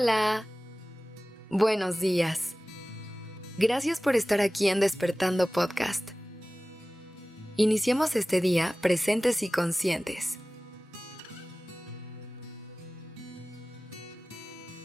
Hola. Buenos días. Gracias por estar aquí en Despertando Podcast. Iniciemos este día presentes y conscientes.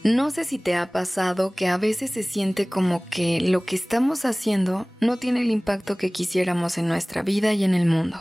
No sé si te ha pasado que a veces se siente como que lo que estamos haciendo no tiene el impacto que quisiéramos en nuestra vida y en el mundo.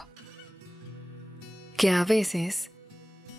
Que a veces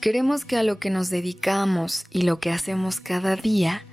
Queremos que a lo que nos dedicamos y lo que hacemos cada día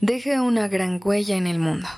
deje una gran huella en el mundo.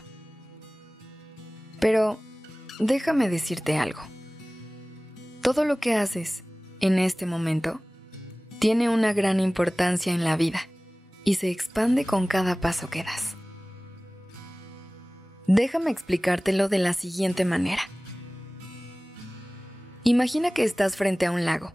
Pero déjame decirte algo. Todo lo que haces en este momento tiene una gran importancia en la vida y se expande con cada paso que das. Déjame explicártelo de la siguiente manera. Imagina que estás frente a un lago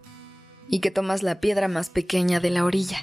y que tomas la piedra más pequeña de la orilla.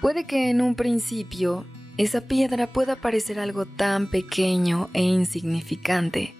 Puede que en un principio esa piedra pueda parecer algo tan pequeño e insignificante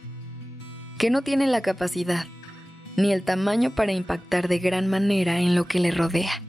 que no tiene la capacidad ni el tamaño para impactar de gran manera en lo que le rodea.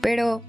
Pero,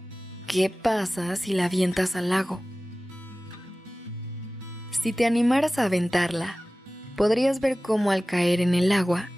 ¿qué pasa si la avientas al lago? Si te animaras a aventarla, podrías ver cómo al caer en el agua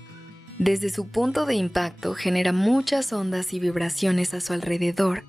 desde su punto de impacto genera muchas ondas y vibraciones a su alrededor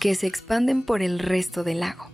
que se expanden por el resto del lago.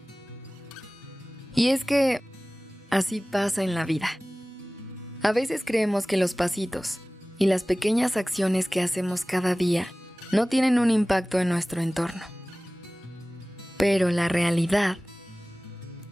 Y es que así pasa en la vida. A veces creemos que los pasitos y las pequeñas acciones que hacemos cada día no tienen un impacto en nuestro entorno. Pero la realidad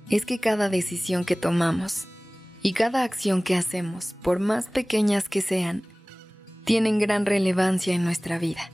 es que cada decisión que tomamos y cada acción que hacemos, por más pequeñas que sean, tienen gran relevancia en nuestra vida.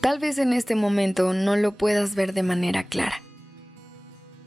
Tal vez en este momento no lo puedas ver de manera clara,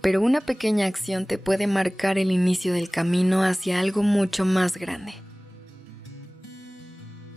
pero una pequeña acción te puede marcar el inicio del camino hacia algo mucho más grande.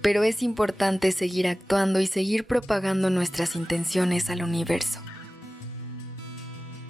Pero es importante seguir actuando y seguir propagando nuestras intenciones al universo.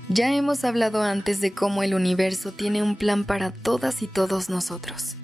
Ya hemos hablado antes de cómo el universo tiene un plan para todas y todos nosotros.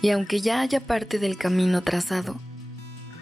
Y aunque ya haya parte del camino trazado,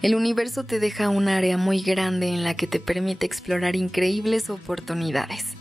el universo te deja un área muy grande en la que te permite explorar increíbles oportunidades,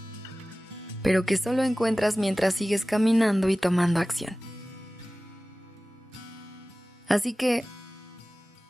pero que solo encuentras mientras sigues caminando y tomando acción. Así que,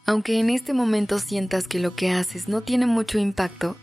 aunque en este momento sientas que lo que haces no tiene mucho impacto,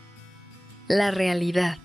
la realidad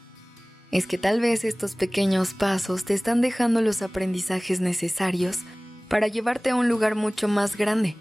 es que tal vez estos pequeños pasos te están dejando los aprendizajes necesarios para llevarte a un lugar mucho más grande.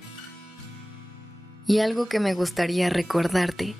Y algo que me gustaría recordarte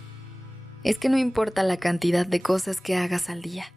es que no importa la cantidad de cosas que hagas al día.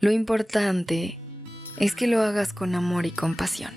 Lo importante es que lo hagas con amor y compasión.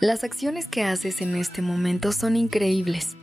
Las acciones que haces en este momento son increíbles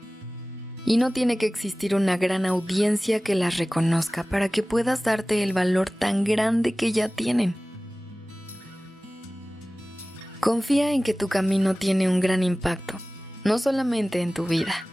y no tiene que existir una gran audiencia que las reconozca para que puedas darte el valor tan grande que ya tienen. Confía en que tu camino tiene un gran impacto, no solamente en tu vida,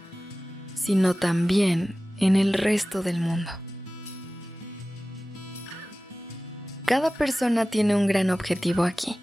sino también en el resto del mundo. Cada persona tiene un gran objetivo aquí,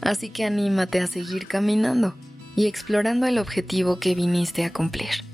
así que anímate a seguir caminando y explorando el objetivo que viniste a cumplir.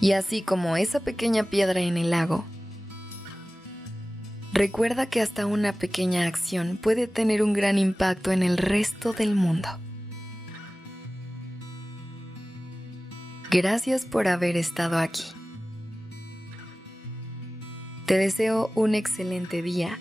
Y así como esa pequeña piedra en el lago, recuerda que hasta una pequeña acción puede tener un gran impacto en el resto del mundo. Gracias por haber estado aquí. Te deseo un excelente día,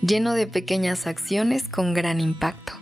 lleno de pequeñas acciones con gran impacto.